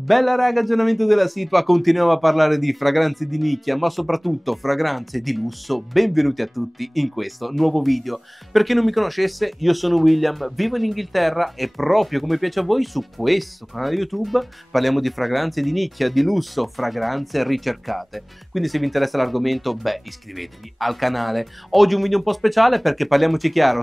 Bella raga, aggiornamento della situa, continuiamo a parlare di fragranze di nicchia, ma soprattutto fragranze di lusso. Benvenuti a tutti in questo nuovo video. Per chi non mi conoscesse, io sono William, vivo in Inghilterra e proprio come piace a voi su questo canale YouTube parliamo di fragranze di nicchia, di lusso, fragranze ricercate. Quindi se vi interessa l'argomento, beh, iscrivetevi al canale. Oggi un video un po' speciale perché parliamoci chiaro,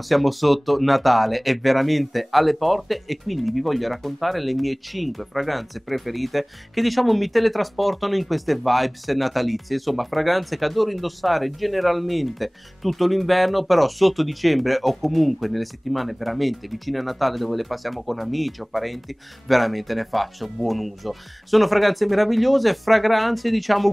siamo sotto Natale, è veramente alle porte e quindi vi voglio raccontare le mie 5 fragranze preferite preferite che diciamo mi teletrasportano in queste vibes natalizie, insomma fragranze che adoro indossare generalmente tutto l'inverno, però sotto dicembre o comunque nelle settimane veramente vicine a Natale dove le passiamo con amici o parenti, veramente ne faccio buon uso. Sono fragranze meravigliose, fragranze diciamo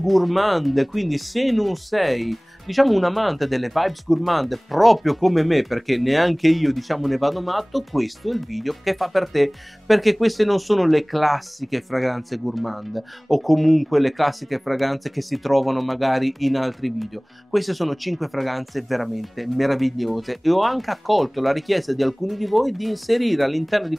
gourmand, quindi se non sei diciamo un amante delle vibes gourmand proprio come me perché neanche io diciamo ne vado matto questo è il video che fa per te perché queste non sono le classiche fragranze gourmand o comunque le classiche fragranze che si trovano magari in altri video queste sono 5 fragranze veramente meravigliose e ho anche accolto la richiesta di alcuni di voi di inserire all'interno di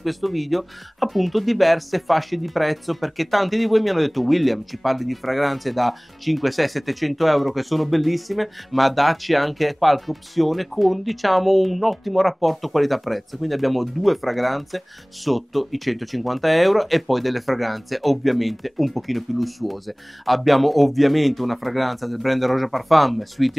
questo video appunto diverse fasce di prezzo perché tanti di voi mi hanno detto William ci parli di fragranze da 5 6 700 euro che sono bellissime ma dacci anche qualche opzione con diciamo un ottimo rapporto qualità-prezzo. Quindi abbiamo due fragranze sotto i 150 euro e poi delle fragranze ovviamente un pochino più lussuose. Abbiamo ovviamente una fragranza del brand Roja Parfum Sweet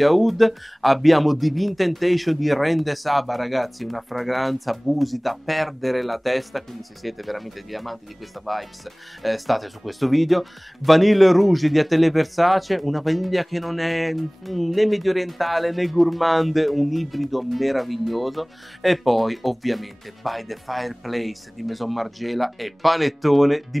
Oud, abbiamo Divine Temptation di Rende Saba, ragazzi, una fragranza busi da perdere la testa, quindi se siete veramente degli amanti di questa vibes eh, state su questo video. Vanille Rouge di Atelier Versace, una vaniglia che non è mm, né medio orientale né gourmand, un ibrido meraviglioso. E poi ovviamente By the Fireplace di Maison Margiela e Panettone di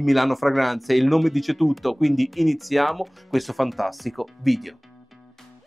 Milano Fragranze. Il nome dice tutto, quindi iniziamo questo fantastico video.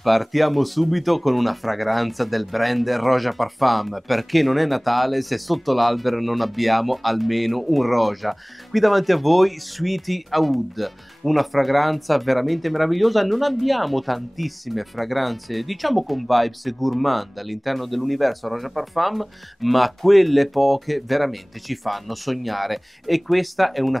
Partiamo subito con una fragranza del brand Roja Parfum, perché non è Natale se sotto l'albero non abbiamo almeno un Roja. Qui davanti a voi Sweetie Oud, una fragranza veramente meravigliosa. Non abbiamo tantissime fragranze, diciamo con vibes gourmand all'interno dell'universo Roja Parfum, ma quelle poche veramente ci fanno sognare e questa è una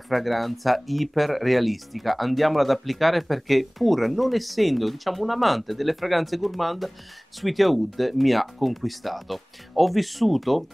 fragranza iper realistica. Andiamola ad applicare perché pur non essendo diciamo un amante delle fragranze gourmand, Sweetie Oud mi ha conquistato. Ho vissuto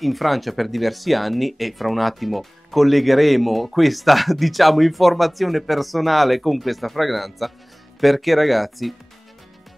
in Francia per diversi anni e fra un attimo collegheremo questa, diciamo, informazione personale con questa fragranza perché ragazzi,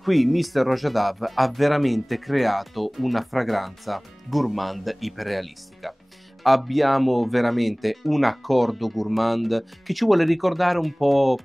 qui Mr. Rojadav ha veramente creato una fragranza gourmand iperrealistica abbiamo veramente un accordo gourmand che ci vuole ricordare un po'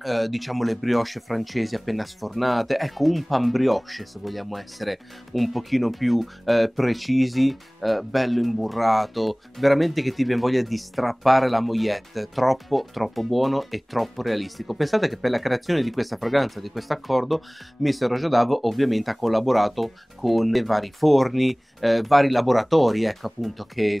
Eh, diciamo le brioche francesi appena sfornate, ecco un pan brioche se vogliamo essere un pochino più eh, precisi, eh, bello imburrato, veramente che ti viene voglia di strappare la mogliette, troppo troppo buono e troppo realistico. Pensate che per la creazione di questa fragranza, di questo accordo, Mr. Rojadav ovviamente ha collaborato con vari forni, eh, vari laboratori, ecco appunto, che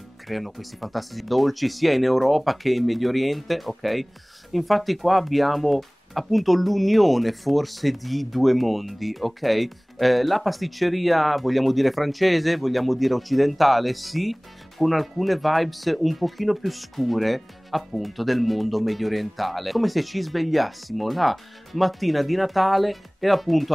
creano questi fantastici dolci sia in Europa che in Medio Oriente, ok? Infatti qua abbiamo appunto l'unione forse di due mondi, ok? Eh, la pasticceria, vogliamo dire francese, vogliamo dire occidentale, sì, con alcune vibes un pochino più scure appunto del mondo medio orientale. Come se ci svegliassimo la mattina di Natale e appunto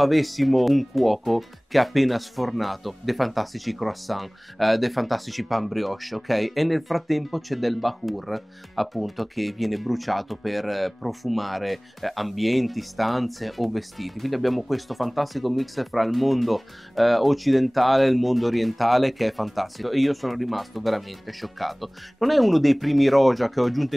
avessimo un cuoco che ha appena sfornato dei fantastici croissant, eh, dei fantastici pan brioche, ok? E nel frattempo c'è del bahur, appunto, che viene bruciato per eh, profumare eh, ambienti, stanze o vestiti. Quindi abbiamo questo fantastico mix fra il mondo eh, occidentale il mondo orientale che è fantastico e io sono rimasto veramente scioccato. Non è uno dei primi Roja che ho aggiunto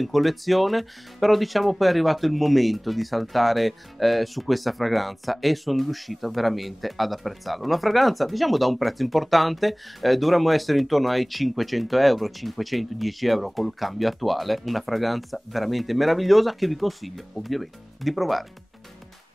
in collezione, però diciamo poi è arrivato il momento di saltare eh, su questa fragranza e sono riuscito veramente ad apprezzarlo. Una fragranza diciamo da un prezzo importante, eh, dovremmo essere intorno ai 500 euro, 510 euro col cambio attuale, una fragranza veramente meravigliosa che vi consiglio ovviamente di provare.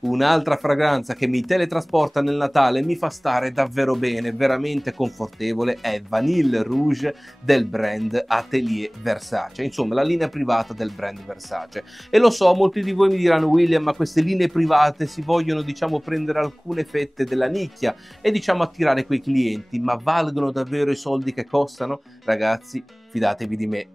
Un'altra fragranza che mi teletrasporta nel Natale e mi fa stare davvero bene, veramente confortevole, è Vanille Rouge del brand Atelier Versace, insomma la linea privata del brand Versace. E lo so, molti di voi mi diranno William, ma queste linee private si vogliono diciamo prendere alcune fette della nicchia e diciamo attirare quei clienti, ma valgono davvero i soldi che costano? Ragazzi, fidatevi di me,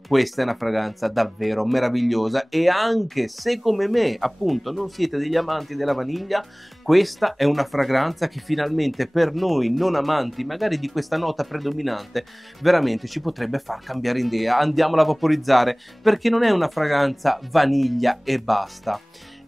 questa è una fragranza davvero meravigliosa e anche se come me appunto non siete degli amanti della vaniglia, questa è una fragranza che finalmente per noi non amanti magari di questa nota predominante veramente ci potrebbe far cambiare idea, andiamola a vaporizzare perché non è una fragranza vaniglia e basta.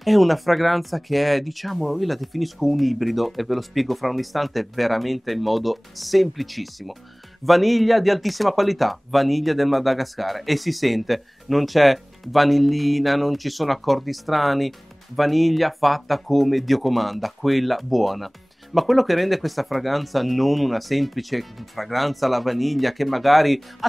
È una fragranza che è, diciamo, io la definisco un ibrido e ve lo spiego fra un istante veramente in modo semplicissimo vaniglia di altissima qualità, vaniglia del Madagascar. E si sente, non c'è vanillina, non ci sono accordi strani, vaniglia fatta come Dio comanda, quella buona. Ma quello che rende questa fragranza non una semplice fragranza alla vaniglia che magari a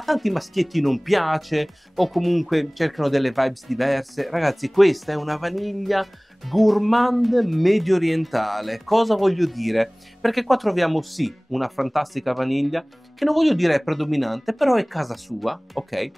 tanti maschietti non piace o comunque cercano delle vibes diverse, ragazzi, questa è una vaniglia gourmand medio orientale. Cosa voglio dire? Perché qua troviamo sì una fantastica vaniglia, che non voglio dire è predominante, però è casa sua, ok?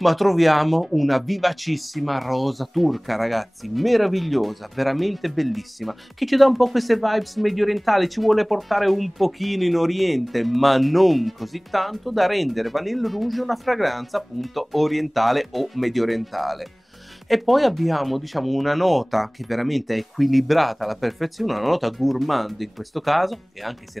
Ma troviamo una vivacissima rosa turca, ragazzi, meravigliosa, veramente bellissima, che ci dà un po' queste vibes medio orientali, ci vuole portare un pochino in oriente, ma non così tanto da rendere Vanille Rouge una fragranza appunto orientale o medio orientale. E poi abbiamo, diciamo, una nota che veramente è equilibrata alla perfezione, una nota gourmand in questo caso, e anche se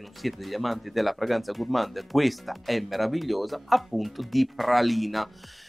non siete degli amanti della fragranza gourmand, questa è meravigliosa, appunto di pralina.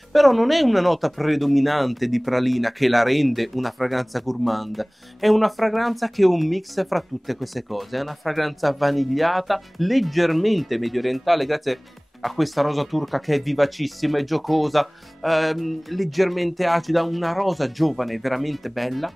Però non è una nota predominante di pralina che la rende una fragranza gourmand, è una fragranza che è un mix fra tutte queste cose, è una fragranza vanigliata, leggermente medio orientale, grazie a questa rosa turca che è vivacissima e giocosa, ehm, leggermente acida, una rosa giovane veramente bella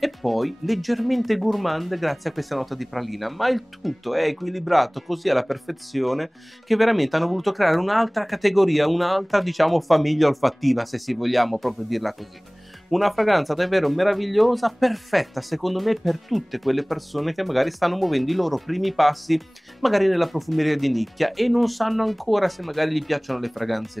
e poi leggermente gourmand grazie a questa nota di pralina, ma il tutto è equilibrato così alla perfezione che veramente hanno voluto creare un'altra categoria, un'altra diciamo famiglia olfattiva se si vogliamo proprio dirla così. Una fragranza davvero meravigliosa, perfetta secondo me per tutte quelle persone che magari stanno muovendo i loro primi passi magari nella profumeria di nicchia e non sanno ancora se magari gli piacciono le fragranze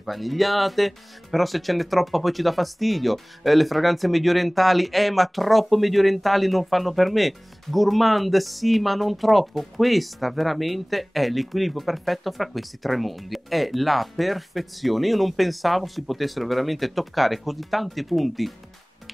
vanigliate, però se ce n'è troppa poi ci dà fastidio, eh, le fragranze medio orientali, eh ma troppo medio orientali non fanno per me, gourmand sì ma non troppo, questa veramente è l'equilibrio perfetto fra questi tre mondi, è la perfezione, io non pensavo si potessero veramente toccare così tanti punti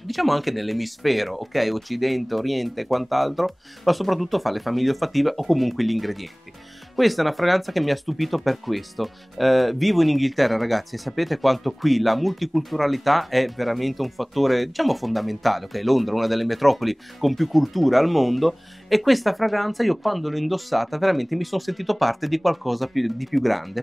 diciamo anche nell'emisfero, ok? Occidente, Oriente e quant'altro, ma soprattutto fa le famiglie olfattive o comunque gli ingredienti. Questa è una fragranza che mi ha stupito per questo. Eh, vivo in Inghilterra, ragazzi, e sapete quanto qui la multiculturalità è veramente un fattore, diciamo, fondamentale. Ok, Londra una delle metropoli con più cultura al mondo e questa fragranza io quando l'ho indossata veramente mi sono sentito parte di qualcosa più, di più grande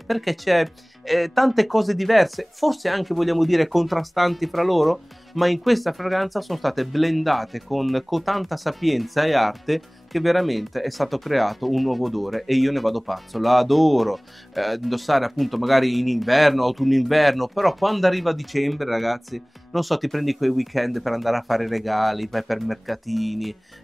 perché c'è eh, tante cose diverse, forse anche vogliamo dire contrastanti fra loro, ma in questa fragranza sono state blendate con, con tanta sapienza e arte che veramente è stato creato un nuovo odore e io ne vado pazzo, la adoro eh, indossare appunto magari in inverno, autunno-inverno, però quando arriva dicembre ragazzi, non so, ti prendi quei weekend per andare a fare regali, vai per mercatini,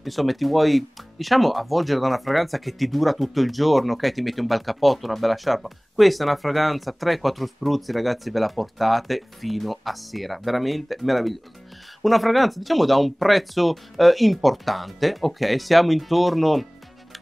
insomma ti vuoi diciamo avvolgere da una fragranza che ti dura tutto il giorno, ok? Ti metti un bel cappotto, una bella sciarpa. Questa è una fragranza, 3-4 spruzzi ragazzi ve la portate fino a sera, veramente meravigliosa. Una fragranza diciamo da un prezzo eh, importante, ok? Siamo intorno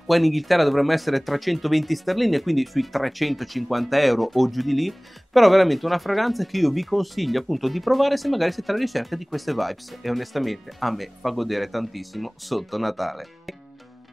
qua in Inghilterra dovremmo essere 320 sterline, quindi sui 350 euro o giù di lì, però veramente una fragranza che io vi consiglio appunto di provare se magari siete alla ricerca di queste vibes e onestamente a me fa godere tantissimo sotto Natale.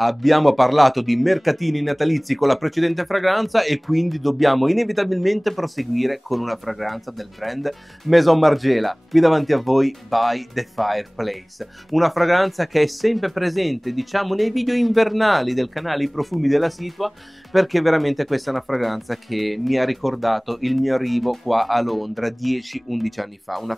Abbiamo parlato di mercatini natalizi con la precedente fragranza e quindi dobbiamo inevitabilmente proseguire con una fragranza del brand Maison Margiela, qui davanti a voi by The Fireplace. Una fragranza che è sempre presente, diciamo, nei video invernali del canale I Profumi della Situa, perché veramente questa è una fragranza che mi ha ricordato il mio arrivo qua a Londra 10-11 anni fa. Una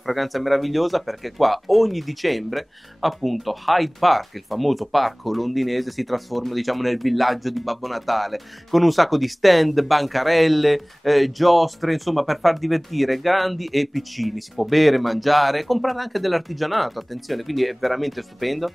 fragranza meravigliosa perché qua ogni dicembre, appunto, Hyde Park, il famoso parco londinese, si trasforma diciamo nel villaggio di Babbo Natale con un sacco di stand, bancarelle, eh, giostre, insomma per far divertire grandi e piccini. Si può bere, mangiare, comprare anche dell'artigianato, attenzione, quindi è veramente stupendo.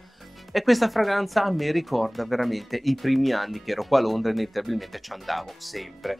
E questa fragranza a me ricorda veramente i primi anni che ero qua a Londra e inevitabilmente ci andavo sempre.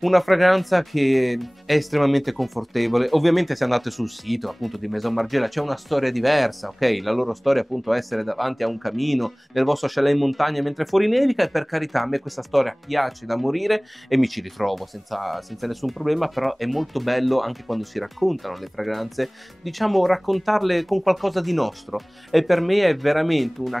Una fragranza che è estremamente confortevole. Ovviamente se andate sul sito appunto di Maison Margiela c'è una storia diversa, ok? La loro storia appunto è essere davanti a un camino nel vostro chalet in montagna mentre fuori nevica e per carità a me questa storia piace da morire e mi ci ritrovo senza, senza nessun problema, però è molto bello anche quando si raccontano le fragranze, diciamo raccontarle con qualcosa di nostro e per me è veramente una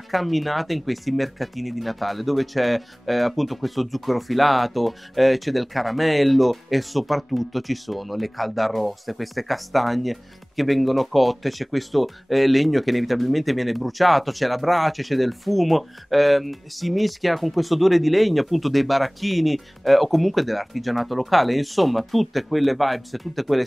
camminata in questi mercatini di Natale dove c'è eh, appunto questo zucchero filato, eh, c'è del caramello, caramello e soprattutto ci sono le caldarroste, queste castagne che vengono cotte, c'è questo eh, legno che inevitabilmente viene bruciato, c'è la brace, c'è del fumo, ehm, si mischia con questo odore di legno appunto dei baracchini eh, o comunque dell'artigianato locale, insomma tutte quelle vibes, tutte quelle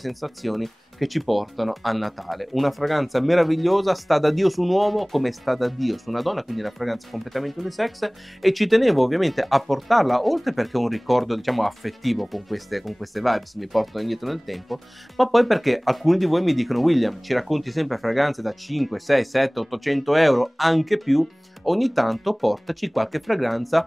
sensazioni che ci portano a Natale. Una fragranza meravigliosa, sta da Dio su un uomo come sta da Dio su una donna, quindi una fragranza completamente unisex e ci tenevo ovviamente a portarla, oltre perché ho un ricordo diciamo affettivo con queste, con queste vibes, mi portano indietro nel tempo, ma poi perché alcuni di voi mi dicono William, ci racconti sempre fragranze da 5, 6, 7, 800 euro, anche più, ogni tanto portaci qualche fragranza,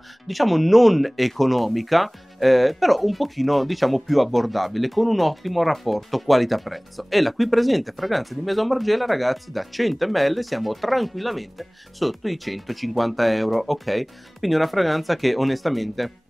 diciamo non economica, eh, però un pochino, diciamo, più abbordabile, con un ottimo rapporto qualità-prezzo. E la qui presente fragranza di Maison Margiela, ragazzi, da 100 ml siamo tranquillamente sotto i 150 euro, ok? Quindi una fragranza che onestamente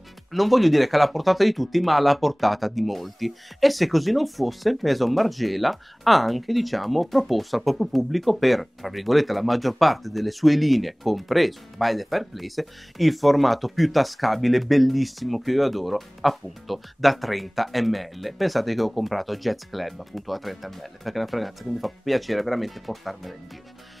non voglio dire che alla portata di tutti, ma alla portata di molti. E se così non fosse, Maison Margiela ha anche, diciamo, proposto al proprio pubblico per, tra virgolette, la maggior parte delle sue linee, compreso By the Fireplace, il formato più tascabile, bellissimo che io adoro, appunto, da 30 ml. Pensate che ho comprato Jets Club, appunto, da 30 ml, perché è una fragranza che mi fa piacere veramente portarmela in giro.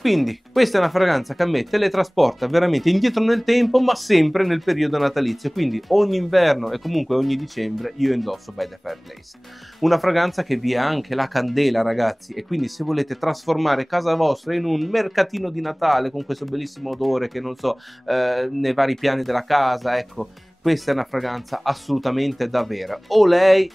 Quindi questa è una fragranza che a me teletrasporta veramente indietro nel tempo, ma sempre nel periodo natalizio. Quindi ogni inverno e comunque ogni dicembre io indosso By The Fireplace. Una fragranza che vi ha anche la candela, ragazzi. E quindi se volete trasformare casa vostra in un mercatino di Natale con questo bellissimo odore che non so, eh, nei vari piani della casa, ecco questa è una fragranza assolutamente da vera, o lei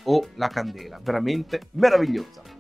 o la candela, veramente meravigliosa.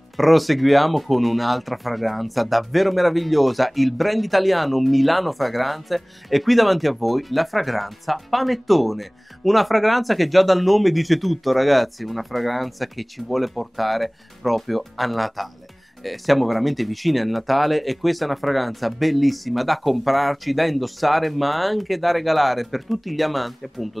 Proseguiamo con un'altra fragranza davvero meravigliosa, il brand italiano Milano Fragranze e qui davanti a voi la fragranza Panettone, una fragranza che già dal nome dice tutto ragazzi, una fragranza che ci vuole portare proprio a Natale. Eh, siamo veramente vicini al Natale e questa è una fragranza bellissima da comprarci, da indossare ma anche da regalare per tutti gli amanti appunto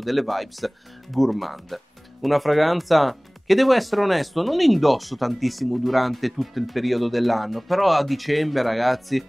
delle vibes gourmand. Una fragranza che devo essere onesto, non indosso tantissimo durante tutto il periodo dell'anno, però a dicembre, ragazzi,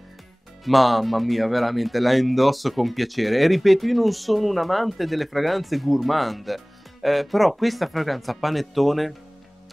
mamma mia, veramente la indosso con piacere. E ripeto, io non sono un amante delle fragranze gourmand, eh, però questa fragranza panettone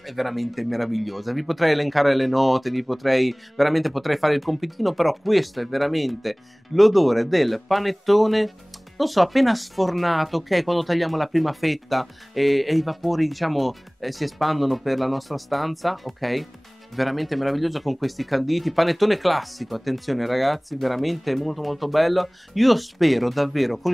è veramente meravigliosa. Vi potrei elencare le note, vi potrei veramente potrei fare il compitino, però questo è veramente l'odore del panettone non so, appena sfornato, ok? Quando tagliamo la prima fetta e, e i vapori, diciamo, eh, si espandono per la nostra stanza, ok? veramente meraviglioso con questi canditi panettone classico attenzione ragazzi veramente molto molto bello io spero davvero con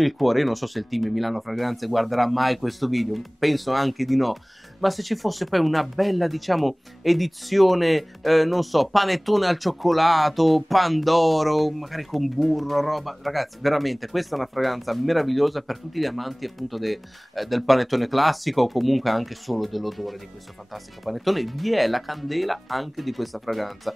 il cuore io non so se il team Milano Fragranze guarderà mai questo video penso anche di no ma se ci fosse poi una bella, diciamo, edizione, eh, non so, panettone al cioccolato, pandoro, magari con burro, roba, ragazzi, veramente questa è una fragranza meravigliosa per tutti gli amanti appunto de, eh, del panettone classico o comunque anche solo dell'odore di questo fantastico panettone. Vi è la candela anche di questa fragranza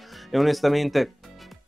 e onestamente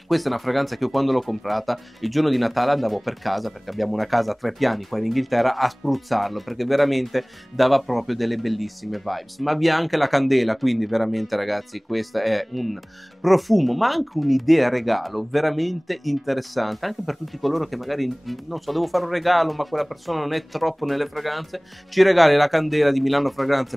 questa è una fragranza che io quando l'ho comprata, il giorno di Natale andavo per casa, perché abbiamo una casa a tre piani qua in Inghilterra, a spruzzarlo, perché veramente dava proprio delle bellissime vibes. Ma vi ha anche la candela, quindi veramente ragazzi, questo è un profumo, ma anche un'idea regalo veramente interessante, anche per tutti coloro che magari, non so, devo fare un regalo, ma quella persona non è troppo nelle fragranze, ci regali la candela di Milano Fragranze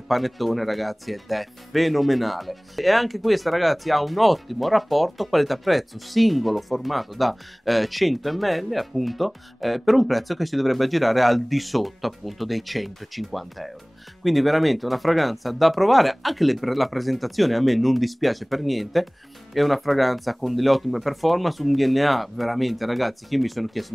Panettone, ragazzi, ed è fenomenale. E anche questa, ragazzi, ha un ottimo rapporto qualità-prezzo, sì singolo formato da eh, 100 ml appunto eh, per un prezzo che si dovrebbe girare al di sotto appunto dei 150 euro. Quindi veramente una fragranza da provare. Anche le, la presentazione a me non dispiace per niente. È una fragranza con delle ottime performance un DNA veramente ragazzi che io mi sono chiesto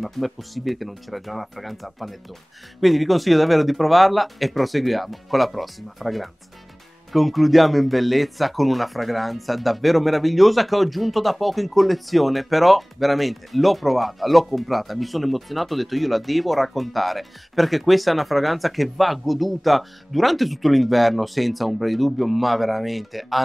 ma com'è possibile che non c'era già una fragranza al panettone? Quindi vi consiglio davvero di provarla e proseguiamo con la prossima fragranza concludiamo in bellezza con una fragranza davvero meravigliosa che ho aggiunto da poco in collezione, però veramente l'ho provata, l'ho comprata, mi sono emozionato, ho detto io la devo raccontare, perché questa è una fragranza che va goduta durante tutto l'inverno senza ombra di dubbio, ma veramente a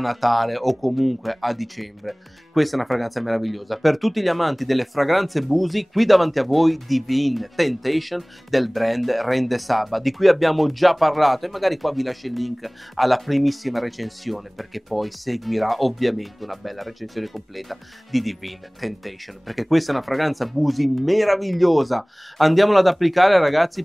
Natale o comunque a dicembre. Questa è una fragranza meravigliosa. Per tutti gli amanti delle fragranze busi, qui davanti a voi Divine Temptation del brand Rende Saba, di cui abbiamo già parlato e magari qua vi lascio il link alla primissima recensione perché poi seguirà ovviamente una bella recensione completa di Divine Temptation perché questa è una fragranza busi meravigliosa. Andiamola ad applicare ragazzi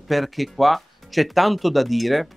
perché qua c'è tanto da dire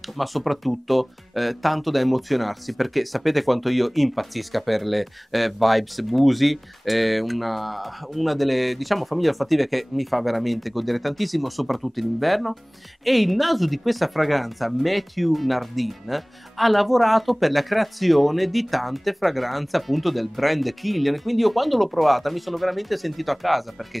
ma soprattutto eh, tanto da emozionarsi perché sapete quanto io impazzisca per le eh, vibes busi, eh, una, una, delle diciamo famiglie olfattive che mi fa veramente godere tantissimo, soprattutto in inverno. E il naso di questa fragranza, Matthew Nardin, ha lavorato per la creazione di tante fragranze appunto del brand Killian. Quindi io quando l'ho provata mi sono veramente sentito a casa perché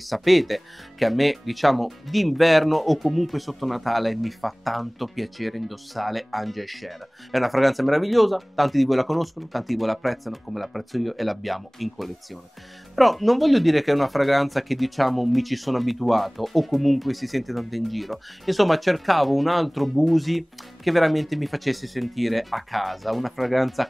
sapete che a me, diciamo, d'inverno o comunque sotto Natale mi fa tanto piacere indossare Angel Share. È una fragranza meravigliosa, tanti di voi la conoscono, tanti di voi la apprezzano come l'apprezzo io e l'abbiamo in collezione. Però non voglio dire che è una fragranza che diciamo mi ci sono abituato o comunque si sente tanto in giro. Insomma, cercavo un altro Busi che veramente mi facesse sentire a casa, una fragranza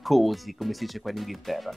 cozy, come si dice qua in Inghilterra.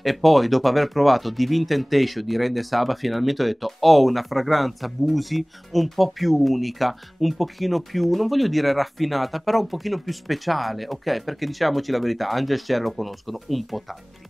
E poi, dopo aver provato Divine Temptation di Rende Saba, finalmente ho detto ho una fragranza Busi un po' più unica, un pochino più, non voglio dire raffinata, però un pochino più speciale, ok? Perché diciamoci la verità, Angel Share lo conoscono un po' tanti.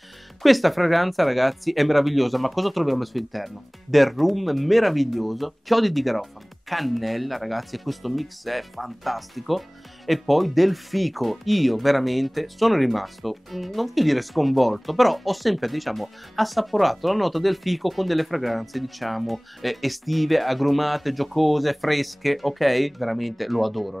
Questa fragranza, ragazzi, è meravigliosa, ma cosa troviamo al suo interno? Del rum meraviglioso, chiodi di garofano, cannella, ragazzi, e questo mix è fantastico e poi del fico. Io veramente sono rimasto, mm, non voglio dire sconvolto, però ho sempre, diciamo, assaporato la nota del fico con delle fragranze, diciamo, eh, estive, agrumate, giocose, fresche, ok? Veramente lo adoro,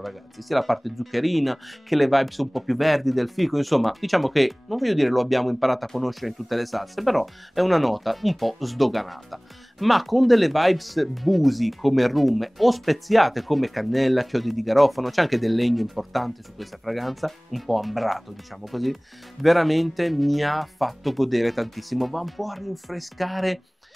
ragazzi. Sia la parte zuccherina che le vibes un po' più verdi del fico, insomma, diciamo che non voglio dire lo abbiamo imparato a conoscere in tutte le salse, però è una nota un po' sdoganata. Ma con delle vibes busi come rum o speziate come cannella, chiodi di garofano, c'è anche del legno importante su questa fragranza, un po' ambrato diciamo così, veramente mi ha fatto godere tantissimo, va un po' a rinfrescare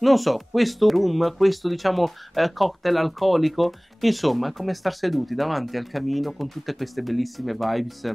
non so, questo rum, questo diciamo eh, cocktail alcolico, insomma è come star seduti davanti al camino con tutte queste bellissime vibes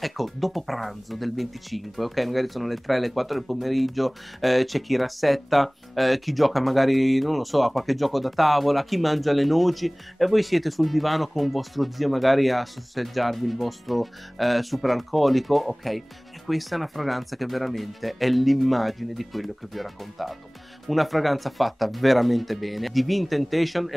Ecco, dopo pranzo del 25, ok, magari sono le 3, le 4 del pomeriggio, eh, c'è chi rassetta, eh, chi gioca magari, non lo so, a qualche gioco da tavola, chi mangia le noci e voi siete sul divano con vostro zio magari a sosseggiarvi il vostro eh, super alcolico, ok? Questa è una fragranza che veramente è l'immagine di quello che vi ho raccontato. Una fragranza fatta veramente bene. Divine Temptation è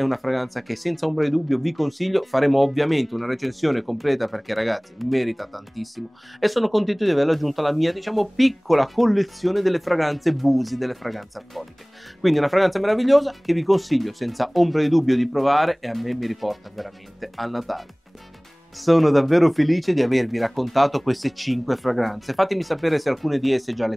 una fragranza che senza ombra di dubbio vi consiglio. Faremo ovviamente una recensione completa perché ragazzi merita tantissimo e sono contento di averla aggiunta alla mia diciamo piccola collezione delle fragranze busi, delle fragranze alcoliche. Quindi una fragranza meravigliosa che vi consiglio senza ombra di dubbio di provare e a me mi riporta veramente al Natale. Sono davvero felice di avervi raccontato queste 5 fragranze. Fatemi sapere se alcune di esse già le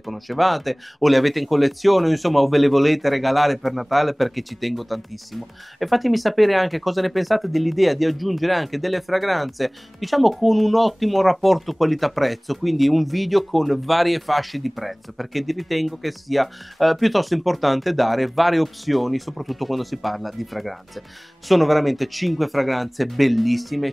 conoscevate o le avete in collezione insomma o ve le volete regalare per Natale perché ci tengo tantissimo. E fatemi sapere anche cosa ne pensate dell'idea di aggiungere anche delle fragranze, diciamo con un ottimo rapporto qualità-prezzo, quindi un video con varie fasce di prezzo, perché ritengo che sia eh, piuttosto importante dare varie opzioni, soprattutto quando si parla di fragranze. Sono veramente 5 fragranze bellissime,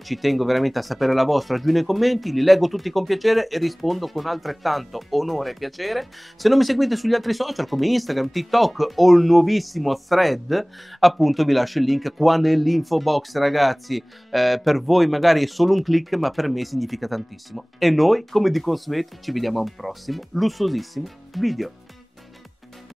ci tengo veramente a sapere la vostra giù nei commenti, li leggo tutti con piacere e rispondo con altrettanto onore e piacere. Se non mi seguite sugli altri social come Instagram, TikTok o il nuovissimo thread, appunto vi lascio il link qua nell'info box ragazzi. Eh, per voi magari è solo un click, ma per me significa tantissimo. E noi, come di consueto, ci vediamo a un prossimo lussuosissimo video.